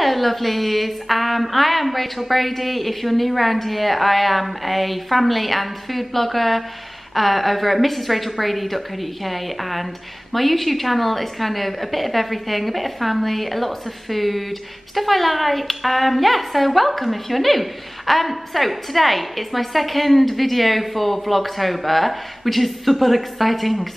Hello lovelies, um, I am Rachel Brady. If you're new around here, I am a family and food blogger uh, over at mrsrachelbrady.co.uk and my YouTube channel is kind of a bit of everything, a bit of family, lots of food, stuff I like. Um, yeah, so welcome if you're new. Um, so today is my second video for Vlogtober, which is super exciting because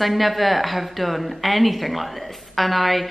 I never have done anything like this and I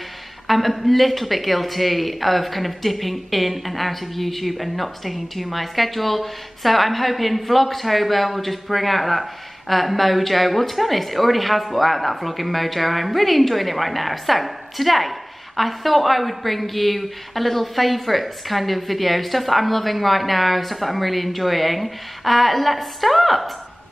I'm a little bit guilty of kind of dipping in and out of YouTube and not sticking to my schedule. So I'm hoping Vlogtober will just bring out that uh, mojo. Well, to be honest, it already has brought out that vlogging mojo. I'm really enjoying it right now. So today, I thought I would bring you a little favorites kind of video, stuff that I'm loving right now, stuff that I'm really enjoying. Uh, let's start.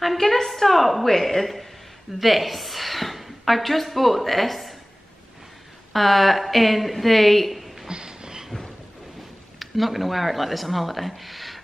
I'm gonna start with this. I've just bought this uh, in the, I'm not gonna wear it like this on holiday,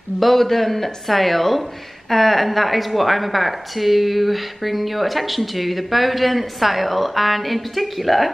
Boden sale. Uh, and that is what I'm about to bring your attention to, the Boden sale. And in particular,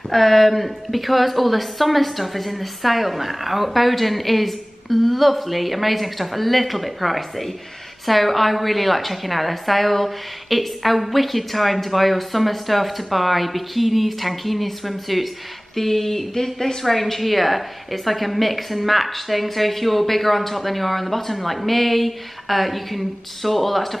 um, because all the summer stuff is in the sale now, Boden is lovely, amazing stuff, a little bit pricey. So I really like checking out their sale. It's a wicked time to buy your summer stuff, to buy bikinis, tankinis, swimsuits. The, this, this range here, it's like a mix and match thing. So if you're bigger on top than you are on the bottom, like me, uh, you can sort all that stuff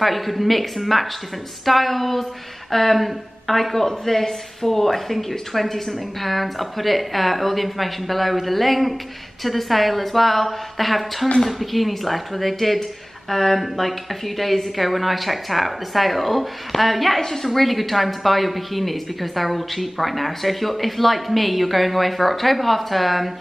out. You could mix and match different styles. Um, I got this for, I think it was 20 something pounds. I'll put it, uh, all the information below with a link to the sale as well. They have tons of bikinis left where they did um, like a few days ago when I checked out the sale. Uh, yeah, it's just a really good time to buy your bikinis because they're all cheap right now. So if you're, if like me, you're going away for October half term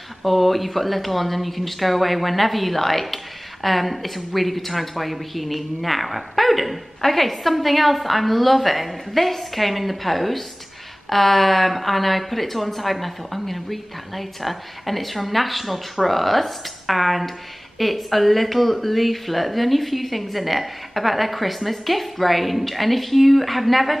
or you've got little ones and you can just go away whenever you like, um, it's a really good time to buy your bikini now at Boden. Okay, something else I'm loving. This came in the post. Um, and I put it to one side and I thought I'm gonna read that later and it's from National Trust and it's a little leaflet, there's only a few things in it, about their Christmas gift range. And if you have never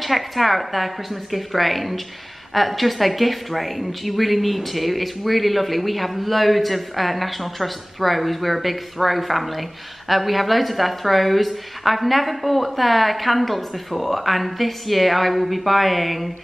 checked out their Christmas gift range, uh, just their gift range, you really need to. It's really lovely. We have loads of uh, National Trust throws. We're a big throw family. Uh, we have loads of their throws. I've never bought their candles before and this year I will be buying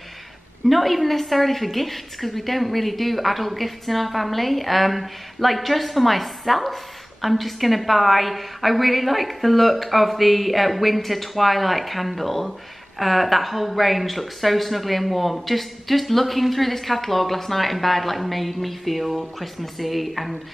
not even necessarily for gifts because we don't really do adult gifts in our family. Um, like just for myself, I'm just gonna buy, I really like the look of the uh, winter twilight candle. Uh, that whole range looks so snuggly and warm. Just, just looking through this catalogue last night in bed like made me feel Christmassy and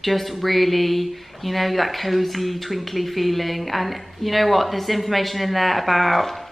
just really, you know, that cozy, twinkly feeling. And you know what, there's information in there about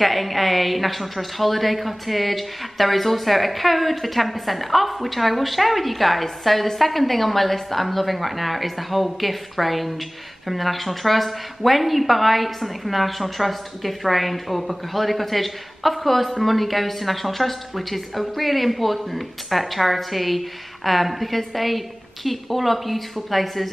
getting a National Trust holiday cottage. There is also a code for 10% off, which I will share with you guys. So the second thing on my list that I'm loving right now is the whole gift range from the National Trust. When you buy something from the National Trust gift range or book a holiday cottage, of course the money goes to National Trust, which is a really important uh, charity um, because they keep all our beautiful places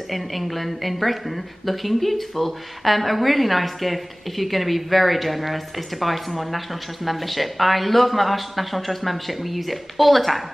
in England, in Britain, looking beautiful. Um, a really nice gift, if you're going to be very generous, is to buy someone National Trust membership. I love my National Trust membership. We use it all the time.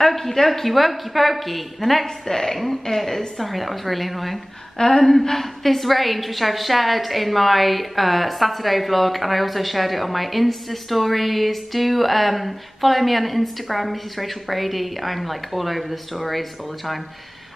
Okie dokie, wokey pokey. The next thing is, sorry, that was really annoying. Um, this range, which I've shared in my uh, Saturday vlog, and I also shared it on my Insta stories. Do um, follow me on Instagram, Mrs. Rachel Brady. I'm like all over the stories all the time.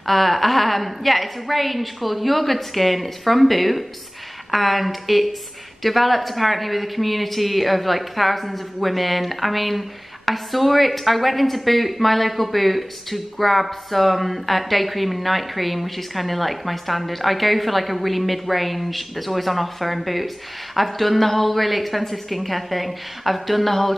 Uh, um, yeah, it's a range called Your Good Skin. It's from Boots, and it's developed apparently with a community of like thousands of women. I mean, I saw it, I went into boot, my local Boots to grab some uh, day cream and night cream, which is kind of like my standard. I go for like a really mid-range that's always on offer in Boots. I've done the whole really expensive skincare thing. I've done the whole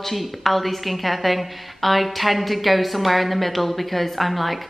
cheap Aldi skincare thing. I tend to go somewhere in the middle because I'm like,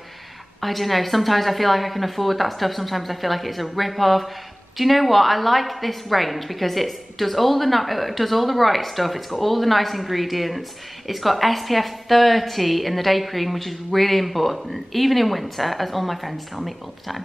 I don't know, sometimes I feel like I can afford that stuff, sometimes I feel like it's a rip-off. Do you know what? I like this range because it does all the uh, does all the right stuff. It's got all the nice ingredients. It's got SPF 30 in the day cream, which is really important, even in winter, as all my friends tell me all the time.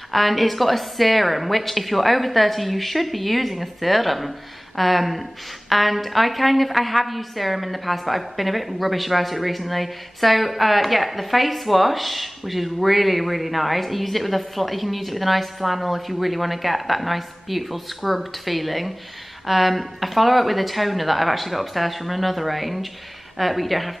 And it's got a serum, which if you're over 30, you should be using a serum. Um, and I kind of, I have used serum in the past, but I've been a bit rubbish about it recently. So uh, yeah, the face wash, which is really, really nice. I use it with a, you can use it with a nice flannel if you really want to get that nice, beautiful scrubbed feeling. Um, I follow it with a toner that I've actually got upstairs from another range uh, but you don't have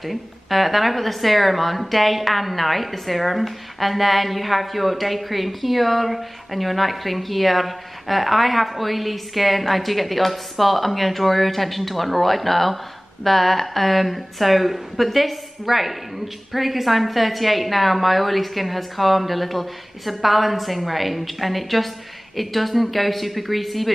to. Uh, then I put the serum on, day and night, the serum. And then you have your day cream here and your night cream here. Uh, I have oily skin. I do get the odd spot. I'm gonna draw your attention to one right now. There, um, so, but this range, pretty because I'm 38 now, my oily skin has calmed a little. It's a balancing range and it just, it doesn't go super greasy, but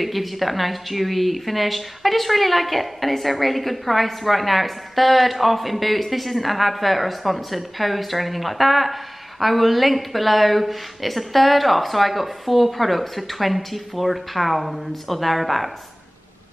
it gives you that nice dewy finish. I just really like it and it's a really good price right now. It's a third off in Boots. This isn't an advert or a sponsored post or anything like that. I will link below. It's a third off, so I got four products for 24 pounds or thereabouts.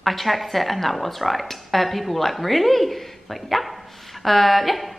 I checked it and that was right. Uh, people were like, really? Like, yeah. Uh, yeah.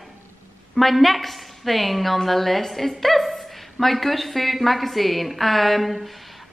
My next thing on the list is this, my Good Food magazine. Um,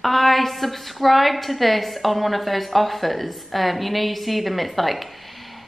I subscribed to this on one of those offers. Um, you know, you see them, it's like,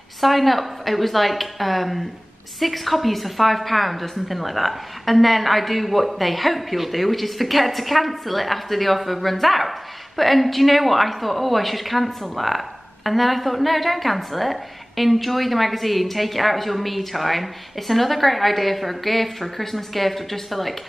sign up, it was like um, six copies for five pounds or something like that. And then I do what they hope you'll do, which is forget to cancel it after the offer runs out. But, and do you know what? I thought, oh, I should cancel that. And then I thought, no, don't cancel it. Enjoy the magazine, take it out as your me time. It's another great idea for a gift, for a Christmas gift, or just for like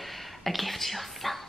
a gift to yourself.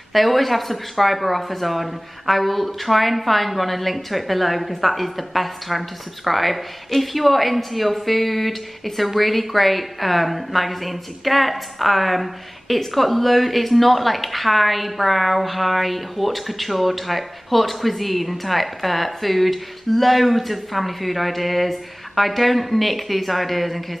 They always have subscriber offers on. I will try and find one and link to it below because that is the best time to subscribe. If you are into your food, it's a really great um, magazine to get. Um, it's got load, it's not like high brow, high haute couture type, haute cuisine type uh, food. Loads of family food ideas. I don't nick these ideas in case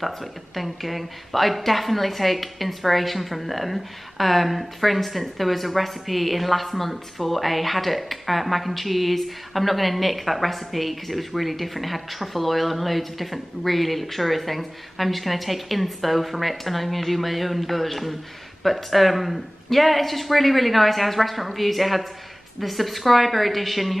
that's what you're thinking, but I definitely take inspiration from them. Um, for instance, there was a recipe in last month for a haddock uh, mac and cheese. I'm not gonna nick that recipe because it was really different. It had truffle oil and loads of different really luxurious things. I'm just gonna take inspo from it and I'm gonna do my own version. But um, yeah, it's just really, really nice. It has restaurant reviews, it has the subscriber edition, you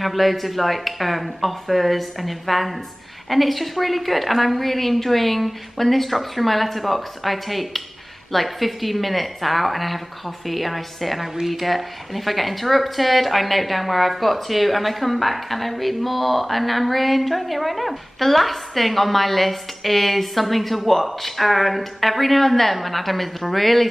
have loads of like um, offers and events and it's just really good and I'm really enjoying when this drops through my letterbox I take like 15 minutes out and I have a coffee and I sit and I read it and if I get interrupted I note down where I've got to and I come back and I read more and I'm really enjoying it right now. The last thing on my list is something to watch and every now and then when Adam is really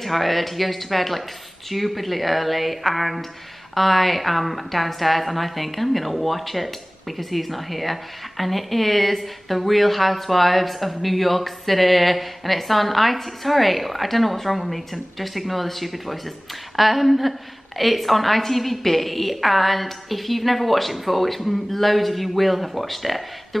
tired he goes to bed like stupidly early and I am downstairs and I think I'm gonna watch it because he's not here. And it is the real housewives of new york city. And it's on it sorry i don't know what's wrong with me to just ignore the stupid voices. Um it's on ITVBe and if you've never watched it before which loads of you will have watched it the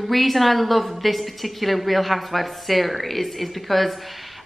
reason i love this particular real housewives series is because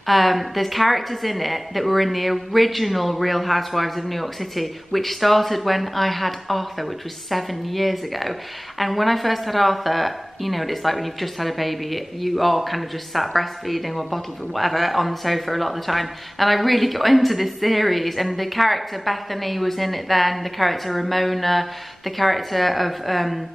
um, there's characters in it that were in the original Real Housewives of New York City, which started when I had Arthur, which was seven years ago. And when I first had Arthur, you know what it's like when you've just had a baby, you are kind of just sat breastfeeding or bottled or whatever on the sofa a lot of the time. And I really got into this series and the character Bethenny was in it then, the character Ramona, the character of, um,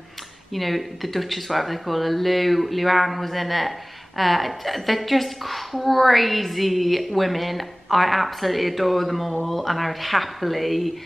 you know, the Duchess, whatever they call her, Lou, Luann was in it. Uh, they're just crazy women. I absolutely adore them all and I would happily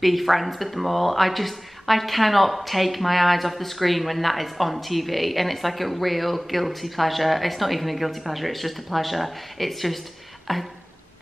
be friends with them all. I just, I cannot take my eyes off the screen when that is on TV and it's like a real guilty pleasure. It's not even a guilty pleasure, it's just a pleasure. It's just an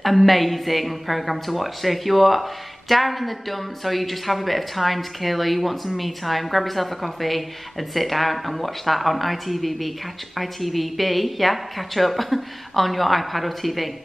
amazing program to watch. So if you're down in the dumps or you just have a bit of time to kill or you want some me time, grab yourself a coffee and sit down and watch that on ITVBe, catch ITVBe, yeah, catch up on your iPad or TV.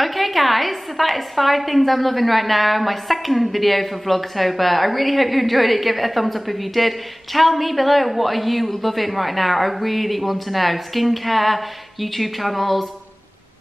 Okay guys, so that is five things I'm loving right now. My second video for Vlogtober. I really hope you enjoyed it. Give it a thumbs up if you did. Tell me below what are you loving right now. I really want to know. Skincare, YouTube channels,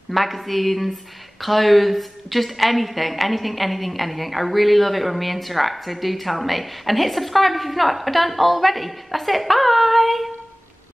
magazines, clothes, just anything, anything, anything, anything. I really love it when we interact, so do tell me. And hit subscribe if you've not done already. That's it, bye!